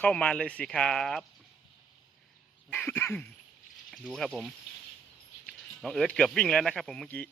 เข้ามาเลยสิครับ ดูครับผม น้องเอิร์ธเกือบวิ่งแล้วนะครับ ผมเมื่อกี้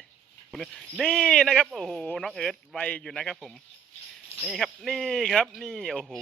นี่นะครับ โอ้โหน้องเอิร์ธไวอยู่นะครับ ผม นี่ครับ นี่ครับ นี่โอ้โห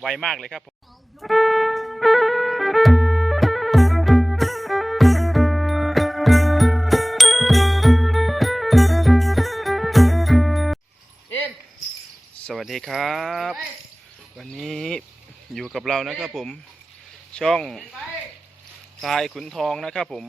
ไวมากเลยครับผมสวัสดีครับ วันนี้ อยู่กับเรานะครับผมช่องทรายขุนทองนะครับผม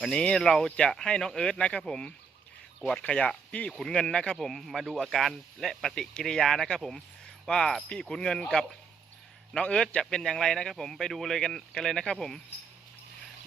วันนี้เราจะให้น้องเอิร์ธนะครับผมกวดขยะพี่ขุนเงินนะครับผมมาดูอาการและปฏิกิริยานะครับผมว่าพี่ขุนเงินกับน้องเอิร์ธจะเป็นอย่างไรนะครับผมไปดูเลยกันกันเลยนะครับผม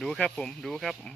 ดูครับผมดูครับผม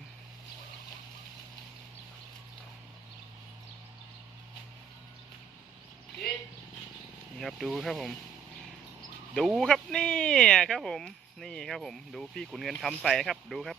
นี่ครับดูครับผม ดูครับนี่ครับผม นี่ครับผม ดูพี่ขุนเงินทำใส่นะครับ ดูครับ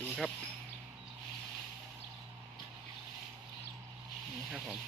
ดูครับ นี่ครับผม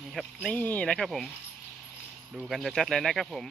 นี่ครับนี่นะครับผม ดูกันจะชัดเลยนะครับผม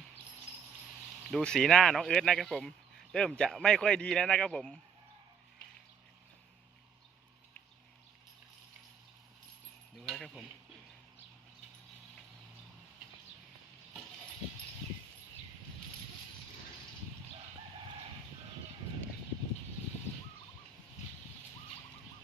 ดูสีหน้าน้องเอิร์ธนะครับผม เริ่มจะไม่ค่อยดีแล้วนะครับผม ดูนะครับผม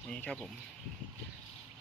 นี่ครับผม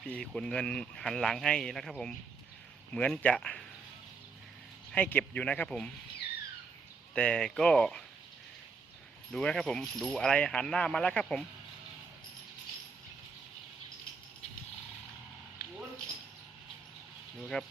พี่ขนเงินหันหลังให้นะครับผม เหมือนจะให้เก็บอยู่นะครับผม แต่ก็ดูนะครับผม ดูอะไรหันหน้ามาแล้วครับผม ดูครับ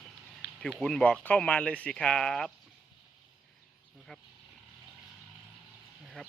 พี่คุณบอกเข้ามาเลยสิครับดูครับนะครับ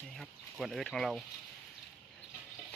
นี่ครับควนเอิร์ธของเรา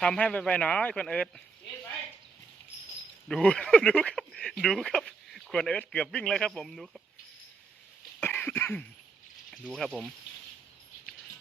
ทำให้ไปๆหน่อยควนเอิร์ธดูดูครับ ดูครับควนเอิร์ธเกือบวิ่งแล้วครับ ผมดูครับ ดูครับผม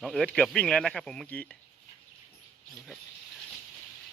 น้องเอิร์ธเกือบวิ่งแล้วนะครับ ผมเมื่อกี้ดูครับ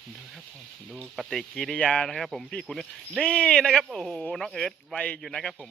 ดูครับผมดูปฏิกิริยานะครับ ผมพี่คุณนี่นะครับ โอ้โหน้องเอิร์ธไวอยู่นะครับ ผม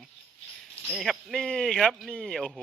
นี่ครับ นี่ครับ นี่โอ้โห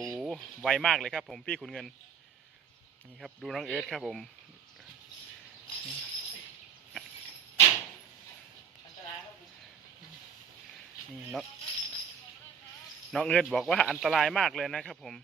ไวมากเลยครับ ผมพี่คุณเงิน นี่ครับ ดูน้องเอิร์ธครับ ผมนี่น้องน้องเอิร์ธบอกว่าอันตรายมากเลยนะครับ ผม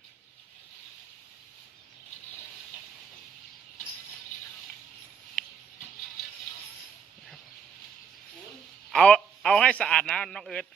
เอาเอาให้สะอาดนะน้องเอิร์ธ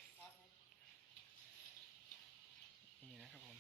นี่นะครับผม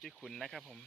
พี่ขุนนะครับผม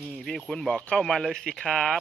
นี่พี่ขุนบอกเข้ามาเลยสิครับ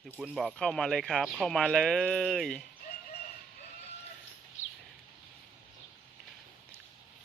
พี่ขุนบอกเข้ามาเลยครับ เข้ามาเลย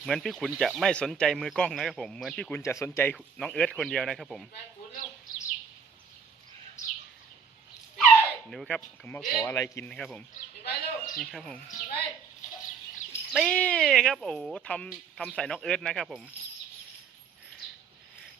เหมือนพี่ขุนจะไม่สนใจมือกล้องนะครับผม เหมือนพี่ขุนจะสนใจน้องเอิร์ธคนเดียวนะครับผมดูครับเขามาขออะไรกินนะครับผมนี่ครับผมนี่ครับโอ้ทำทำใส่น้องเอิร์ธนะครับผม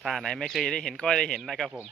ถ้าไหนไม่เคยได้เห็นก็ได้เห็นนะครับผม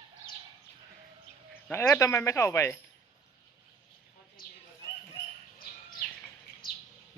น้องเอิร์ธทำไมไม่เข้าไป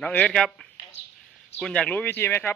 น้องเอิร์ธครับ คุณอยากรู้วิธีไหมครับ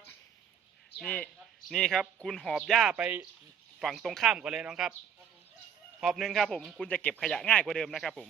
นี่นี่ครับ คุณหอบหญ้าไปฝั่งตรงข้ามก่อนเลยน้องครับ หอบหนึ่งครับผมคุณจะเก็บขยะง่ายกว่าเดิมนะครับ ผม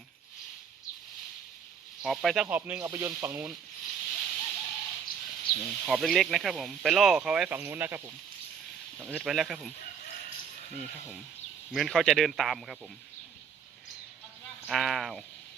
หอบไปสักหอบหนึ่งเอาไปโยนฝั่งนู้นหอบเล็กๆนะครับ ผมไปล่อเขาไว้ฝั่งนู้นนะครับผมน้องเอิร์ธไปแล้วครับ ผม นี่ครับผม เหมือนเขาจะเดินตามครับ ผมอ้าว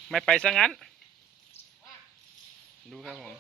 ไม่ไปซะงั้น ดูครับผม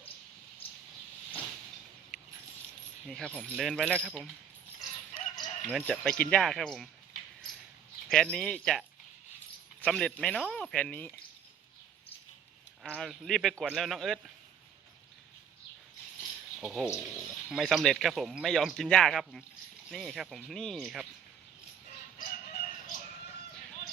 นี่ครับผมเดินไปแล้วครับผม เหมือนจะไปกินหญ้าครับผม แผนนี้จะสำเร็จไหมเนาะแผนนี้อ่ารีบไปกวดแล้วน้องเอิร์ธโอ้โหไม่สำเร็จครับผมไม่ยอมกินหญ้าครับผม นี่ครับผมนี่ครับ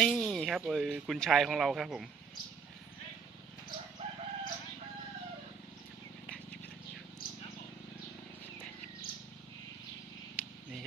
นี่ครับเออคุณชายของเราครับผม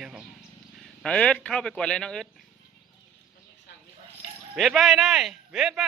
ครับผมน้องเอิร์ธเข้าไปกวดเลยน้องเอิร์ธเวทไปนายเวทไป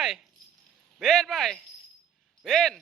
เวทไปเวน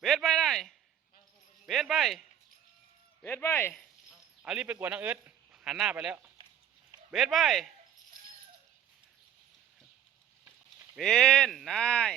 เวทไปนายเวทไปเวทไปเอารีบไปกวดน้องเอิร์ธหันหน้าไปแล้ว เวทไปเวนนาย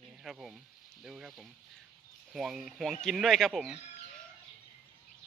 นี่ครับผม ดูครับผม ห่วงห่วงกินด้วยครับผม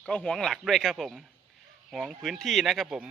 ก็ห่วงหลักด้วยครับผมห่วงพื้นที่นะครับผม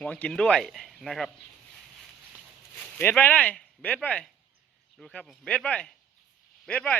ห่วงกินด้วยนะครับ เบสไปไหนเบสไป ดูครับผมเบสไป เบสไป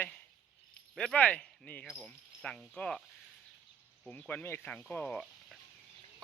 เบสไป นี่ครับผม สั่งก็ ผมควรเมฆสั่งก็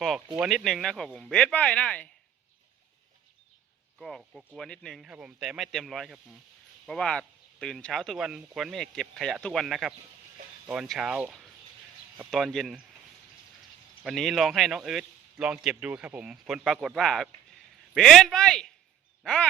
ก็กลัวนิดนึงนะครับผม เบสไปนายก็กลัวๆนิดนึงครับผม แต่ไม่เต็มร้อยครับผม เพราะว่าตื่นเช้าทุกวันควรเมฆเก็บขยะทุกวันนะครับ ตอนเช้าับตอนเย็น วันนี้ลองให้น้องเอิร์ธลองเก็บดูครับผม ผลปรากฏว่า เบนไปได้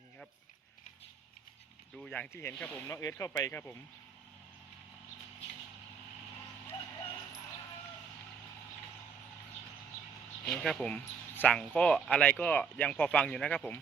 นี่ครับ ดูอย่างที่เห็นครับผม น้องเอิร์ธเข้าไปครับผมนี่ครับผมสั่งก็อะไรก็ยังพอฟังอยู่นะครับผม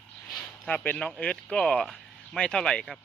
ถ้าเป็นน้องเอิร์ธก็ไม่เท่าไหร่ครับ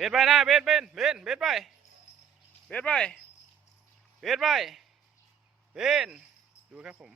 เบสไปนะเบสเบนเบนเบสไปเบสไปเบสไปเบนดูครับผม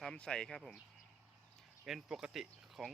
ทำใส่ครับผม เป็นปกติของ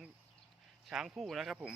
ช้างผู้นะครับผม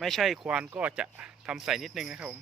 ไม่ใช่ควานก็จะทำใส่นิดนึงนะครับผม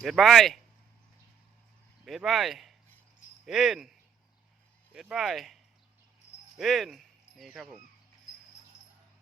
เบสไปเบสไปเบนเบสไปเบนนี่ครับผม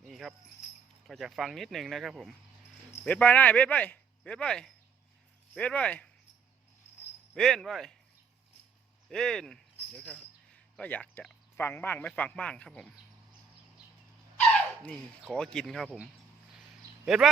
นี่ครับ ก็จะฟังนิดนึงนะครับผม เบสไปนายเบสไป เบสไป เบสไป เบนไปเบนเดี๋ยวครับก็อยากจะฟังบ้างไม่ฟังบ้างครับผม นี่ขอกินครับผมเบสไป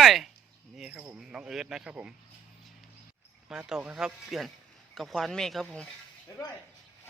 นี่ครับผมน้องเอิร์ธนะครับผม มาต่อกันครับ เปลี่ยนกับควานเมฆครับผมเบสไป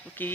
เมื่อกี้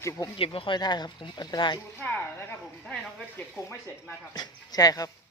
เก็บผมเก็บไม่ค่อยได้ครับผมอันตราย ดูท่านะครับผมถ้าให้น้องเอิร์ธเก็บคงไม่เสร็จนะครับ ใช่ครับ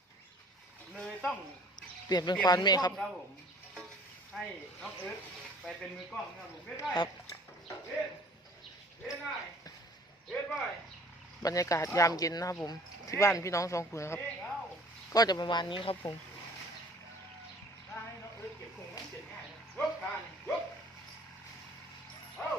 เลยต้องเปลี่ยนเป็นควานเมฆครับปลี่ยนอผมให้น้องเอิร์ธไปเป็นมือกล้องครับผมเบสไปครับเบสเบสไปเบสไปบรรยากาศยามเย็นนะครับ ผมที่บ้านพี่น้องสองคนนะครับเบสเอาก็จะประมาณนี้ครับผมถ้าให้น้องเอิร์ธเก็บคงไม่เสร็จง่ายนะยกการยกเอา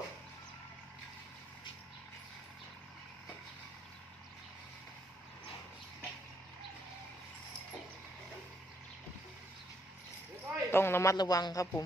เบสไป ต้องระมัดระวังครับผม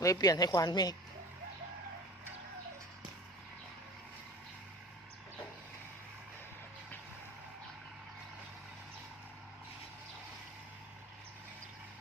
เลยเปลี่ยนให้ควานเมฆ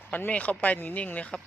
ควานเมฆเข้าไปนิ่งๆเลยครับ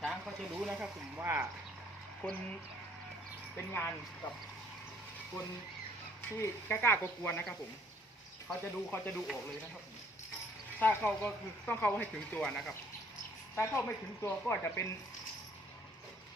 ช้างเขาจะรู้นะครับผมว่าคนเป็นงานกับคน ที่กล้าๆกลัวๆนะครับผมเขาจะดูเขาจะดูออกเลยนะครับผมถ้าเข้าก็คือต้องเข้าให้ถึงตัวนะครับ ถ้าเข้าไม่ถึงตัวก็จะเป็น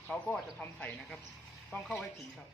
เขาก็จะทำใส่นะครับ ต้องเข้าให้ถึงครับ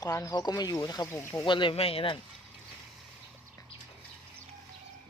ควานเขาก็ไม่อยู่นะครับผมผมก็เลยไม่นั่น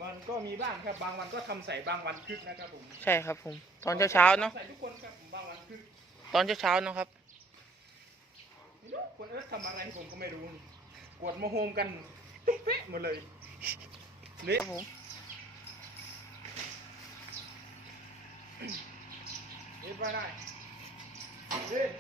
มันก็มีบ้างครับบางวันก็ทำใส่บางวันคึกนะครับผมใช่ครับผม ตอนเช้าๆเนาะใส่ทุกคนครับบางวันคึกตอนเช้าๆเนาะครับ ไม่รู้คนเอิร์ธทำอะไรผมก็ไม่รู้นี่กวดมาโฮมกันตุ๊กเป๊ะหมดเลยเละครับผมเล่นไปได้เล่น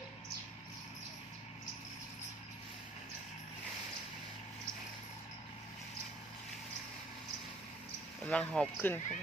ำลังหอบขึ้นครับ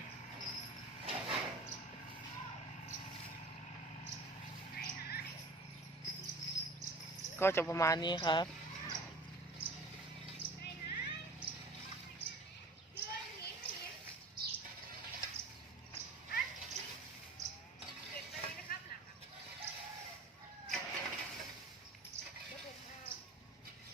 ก็จะประมาณนี้ครับ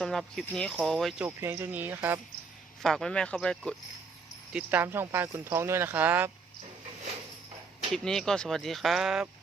สำหรับคลิปนี้ขอไว้จบเพียงเท่านี้นะครับ ฝากแม่ๆเข้าไปกดติดตามช่องพายขุนทองด้วยนะครับ คลิปนี้ก็สวัสดีครับ